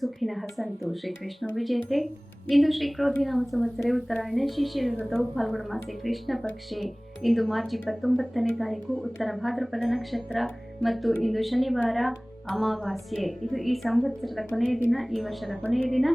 ಸುಖಿನಃ ಸಂತು. ಶ್ರೀಕೃಷ್ಣ ವಿಜಯತೆ ಇಂದು ಶ್ರೀ ಕ್ರೋಧಿನಾಮ ಸಂವತ್ಸರೆ ಉತ್ತರಾಯಣ. ಶಿಶಿರ ಋತವು ಫಾಲ್ಗುಣ ಮಾಸೆ ಕೃಷ್ಣ ಪಕ್ಷೆ. ಇಂದು ಮಾರ್ಚ್ ಇಪ್ಪತ್ತೊಂಬತ್ತನೇ ತಾರೀಕು ಉತ್ತರ ಭಾದ್ರಪದ ನಕ್ಷತ್ರ ಮತ್ತು ಇಂದು ಶನಿವಾರ ಅಮಾವಾಸ್ಯೆ. ಇದು ಈ ಸಂವತ್ಸರದ ಕೊನೆಯ ದಿನ, ಈ ವರ್ಷದ ಕೊನೆಯ ದಿನ.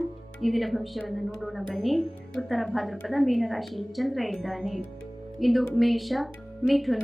ಈ ಭವಿಷ್ಯವನ್ನು ನೋಡೋಣ ಬನ್ನಿ. ಉತ್ತರ ಭಾದ್ರಪದ ಮೀನರಾಶಿಯಲ್ಲಿ ಚಂದ್ರ ಇದ್ದಾನೆ. ಇಂದು ಮೇಷ ಮಿಥುನ,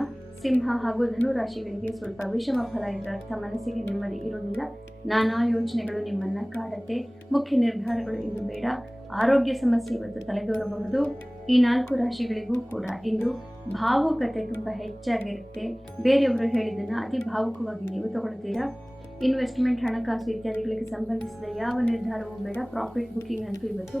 ಸಿಂಹ ಹಾಗೂ ಧನು ರಾಶಿಗಳಿಗೆ ಸ್ವಲ್ಪ ವಿಷಮ ಫಲ ಇದರರ್ಥ ಮನಸ್ಸಿಗೆ ನೆಮ್ಮದಿ ಇರುವುದಿಲ್ಲ. ನಾನಾ ಯೋಚನೆಗಳು ನಿಮ್ಮನ್ನ ಕಾಡತ್ತೆ. ಮುಖ್ಯ ನಿರ್ಧಾರಗಳು ಇಂದು ಬೇಡ. ಆರೋಗ್ಯ ಸಮಸ್ಯೆ ಇವತ್ತು ತಲೆದೋರಬಹುದು. ಈ ನಾಲ್ಕು ರಾಶಿಗಳಿಗೂ ಕೂಡ ಇಂದು ಭಾವುಕತೆ ತುಂಬ ಹೆಚ್ಚಾಗಿರುತ್ತೆ. ಬೇರೆಯವರು ಹೇಳಿದ್ದನ್ನ ಅತಿ ಭಾವುಕವಾಗಿ ನೀವು ತಗೊಳ್ತೀರಾ? ಇನ್ವೆಸ್ಟ್ಮೆಂಟ್, ಹಣಕಾಸು ಇತ್ಯಾದಿಗಳಿಗೆ ಸಂಬಂಧಿಸಿದ ಯಾವ ನಿರ್ಧಾರವೂ ಬೇಡ. ಪ್ರಾಫಿಟ್, ಬುಕಿಂಗ್ ಅಂತೂ ಇವತ್ತು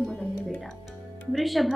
ಮೊದಲೇ ಬೇಡ. ವೃಷಭ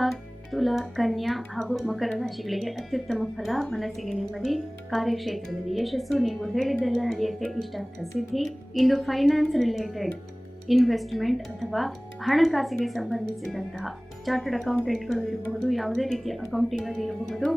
ತುಲಾ ಕನ್ಯಾ ಹಾಗೂ ಮಕರ ರಾಶಿಗಳಿಗೆ ಅತ್ಯುತ್ತಮ ಫಲ, ಮನಸ್ಸಿಗೆ ನೆಮ್ಮದಿ, ಕಾರ್ಯಕ್ಷೇತ್ರದಲ್ಲಿ ಯಶಸ್ಸು, ನೀವು ಹೇಳಿದ್ದೆಲ್ಲ ನಡೆಯುತ್ತೆ. ಇಷ್ಟಾರ್ಥ ಸಿದ್ಧಿ. ಇಂದು ಫೈನಾನ್ಸ್ ರಿಲೇಟೆಡ್ ಇನ್ವೆಸ್ಟ್ಮೆಂಟ್ ಅಥವಾ ಹಣಕಾಸಿಗೆ ಸಂಬಂಧಿಸಿದಂತಹ ಚಾರ್ಟರ್ಡ್ ಅಕೌಂಟೆಂಟ್ಗಳು ಇರಬಹುದು, ಯಾವುದೇ ರೀತಿಯ ಅಕೌಂಟಿಂಗ್ ಅಲ್ಲಿ ಇರಬಹುದು.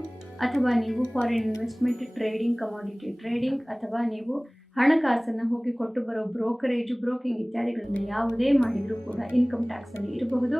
ಅಥವಾ ನೀವು foreign investment trading commodity trading ಅಥವಾ ನೀವು ಹಣಕಾಸನ್ನು ಹೋಗಿ ಕೊಟ್ಟು ಬರೋ ಬ್ರೋಕರೇಜ್ ಬ್ರೋಕಿಂಗ್ ಇತ್ಯಾದಿಗಳನ್ನು ಯಾವುದೇ ಮಾಡಿದರೂ ಕೂಡ ಇನ್ಕಮ್ ಟ್ಯಾಕ್ಸ್ ಅಲ್ಲಿ ಇರಬಹುದು.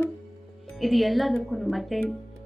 ಇದು ಎಲ್ಲದಕ್ಕೂ ಮತ್ತೆ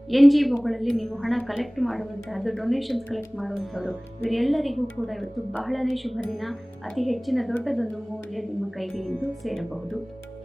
ಎನ್ ಜಿ ಒಗಳಲ್ಲಿ ನೀವು ಹಣ ಕಲೆಕ್ಟ್ ಮಾಡುವಂತಹದ್ದು ಡೊನೇಷನ್ಸ್ ಕಲೆಕ್ಟ್ ಮಾಡುವಂಥವ್ರು ಇವರೆಲ್ಲರಿಗೂ ಕೂಡ ಇವತ್ತು ಬಹಳನೇ ಶುಭ ದಿನ ಅತಿ ಹೆಚ್ಚಿನ ದೊಡ್ಡದೊಂದು ಮೌಲ್ಯ ನಿಮ್ಮ ಕೈಗೆ ಇಂದು ಸೇರಬಹುದು.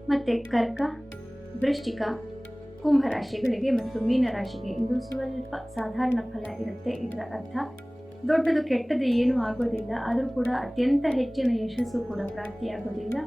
ಮತ್ತೆ ಕರ್ಕ, ವೃಶ್ಚಿಕ, ಕುಂಭರಾಶಿಗಳಿಗೆ ಮತ್ತು ಮೀನರಾಶಿಗೆ ಇಂದು ಸ್ವಲ್ಪ ಸಾಧಾರಣ ಫಲ ಇರುತ್ತೆ. ಇದರ ಅರ್ಥ, ದೊಡ್ಡದು ಕೆಟ್ಟದ್ದು ಏನೂ ಆಗೋದಿಲ್ಲ. ಆದರೂ ಕೂಡ ಅತ್ಯಂತ ಹೆಚ್ಚಿನ ಯಶಸ್ಸು ಕೂಡ ಪ್ರಾಪ್ತಿಯಾಗೋದಿಲ್ಲ.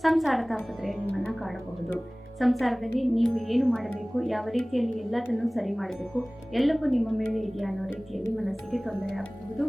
ಸಂಸಾರ ತಾಪತ್ರೆಯ ನಿಮ್ಮನ್ನು ಕಾಡಬಹುದು. ಸಂಸಾರದಲ್ಲಿ ನೀವು ಏನು ಮಾಡಬೇಕು, ಯಾವ ರೀತಿಯಲ್ಲಿ ಎಲ್ಲದನ್ನು ಸರಿ ಮಾಡಬೇಕು, ಎಲ್ಲವೂ ನಿಮ್ಮ ಮೇಲೆ ಇದೆಯಾ ಅನ್ನೋ ರೀತಿಯಲ್ಲಿ ಮನಸ್ಸಿಗೆ ತೊಂದರೆ ಆಗಬಹುದು.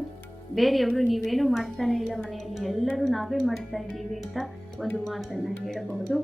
ಬೇರೆಯವರು ನೀವೇನು ಮಾಡ್ತಾನೆ ಇಲ್ಲ ಮನೆಯಲ್ಲಿ, ಎಲ್ಲರೂ ನಾವೇ ಮಾಡ್ತಾ ಇದ್ದೀವಿ ಅಂತ ಒಂದು ಮಾತನ್ನು ಹೇಳಬಹುದು.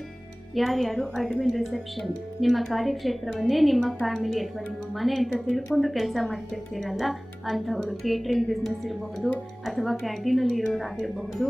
ಯಾರ್ಯಾರು ಅಡ್ಮಿನ್ ರಿಸೆಪ್ಷನ್ ನಿಮ್ಮ ಕಾರ್ಯಕ್ಷೇತ್ರವನ್ನೇ, ನಿಮ್ಮ ಫ್ಯಾಮಿಲಿ ಅಥವಾ ನಿಮ್ಮ ಮನೆ ಅಂತ ತಿಳ್ಕೊಂಡು ಕೆಲಸ ಮಾಡ್ತಿರ್ತೀರಲ್ಲ, ಅಂಥವರು ಕೇಟ್ರಿಂಗ್ ಬಿಸ್ನೆಸ್ ಇರಬಹುದು ಅಥವಾ ಕ್ಯಾಂಟೀನಲ್ಲಿ ಇರೋರಾಗಿರಬಹುದು,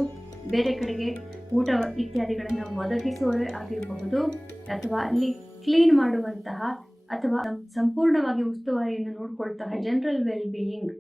ಬೇರೆ ಕಡೆಗೆ ಊಟ ಇತ್ಯಾದಿಗಳನ್ನು ಒದಗಿಸೋರೇ ಆಗಿರಬಹುದು, ಅಥವಾ ಅಲ್ಲಿ ಕ್ಲೀನ್ ಮಾಡುವಂತಹ ಅಥವಾ ಸಂಪೂರ್ಣವಾಗಿ ಉಸ್ತುವಾರಿಯನ್ನು ನೋಡ್ಕೊಳ್ತಾ ಜನರಲ್ ವೆಲ್ ಬೀಯಿಂಗ್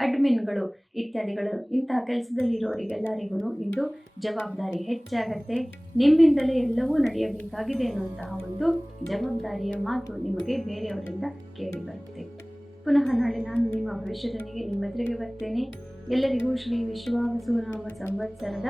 ಅಡ್ಮಿನ್ಗಳು ಇತ್ಯಾದಿಗಳು ಇಂತಹ ಕೆಲಸದಲ್ಲಿ ಇರೋರಿಗೆಲ್ಲರಿಗೂ ಇಂದು ಜವಾಬ್ದಾರಿ ಹೆಚ್ಚಾಗತ್ತೆ. ನಿಮ್ಮಿಂದಲೇ ಎಲ್ಲವೂ ನಡೆಯಬೇಕಾಗಿದೆ ಅನ್ನುವಂತಹ ಒಂದು ಜವಾಬ್ದಾರಿಯ ಮಾತು ನಿಮಗೆ ಬೇರೆಯವರಿಂದ ಕೇಳಿ ಬರುತ್ತೆ. ಪುನಃ ನಾಳೆ ನಾನು ನಿಮ್ಮ ಭವಿಷ್ಯದೊಂದಿಗೆ ನಿಮ್ಮ ಎದುರಿಗೆ ಬರ್ತೇನೆ. ಎಲ್ಲರಿಗೂ ಶ್ರೀ ವಿಶ್ವಾವಸುನಾಮ ಸಂವತ್ಸರದ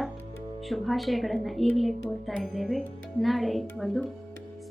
ಶುಭಾಶಯಗಳನ್ನು ಈಗಲೇ ಕೋರ್ತಾ ಇದ್ದೇವೆ. ನಾಳೆ ಒಂದು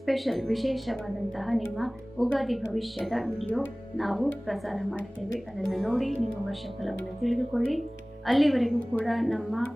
ಸ್ಪೆಷಲ್ ವಿಶೇಷವಾದಂತಹ ನಿಮ್ಮ ಉಗಾದಿ ಭವಿಷ್ಯದ ವಿಡಿಯೋ ನಾವು ಪ್ರಸಾರ ಮಾಡ್ತೇವೆ. ಅದನ್ನು ನೋಡಿ ನಿಮ್ಮ ವರ್ಷ ಫಲವನ್ನು ತಿಳಿದುಕೊಳ್ಳಿ. ಅಲ್ಲಿವರೆಗೂ ಕೂಡ ನಮ್ಮ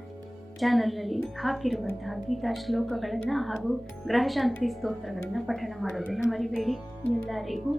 ಚಾನಲ್ನಲ್ಲಿ ಹಾಕಿರುವಂತಹ ಗೀತಾ ಶ್ಲೋಕಗಳನ್ನು ಹಾಗೂ ಗ್ರಹಶಾಂತಿ ಸ್ತೋತ್ರಗಳನ್ನು ಪಠಣ ಮಾಡೋದನ್ನು ಮರಿಬೇಡಿ. ಎಲ್ಲರಿಗೂ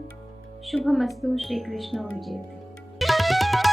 ಶುಭಮಸ್ತು. ಶ್ರೀಕೃಷ್ಣ ವಿಜಯತೆ.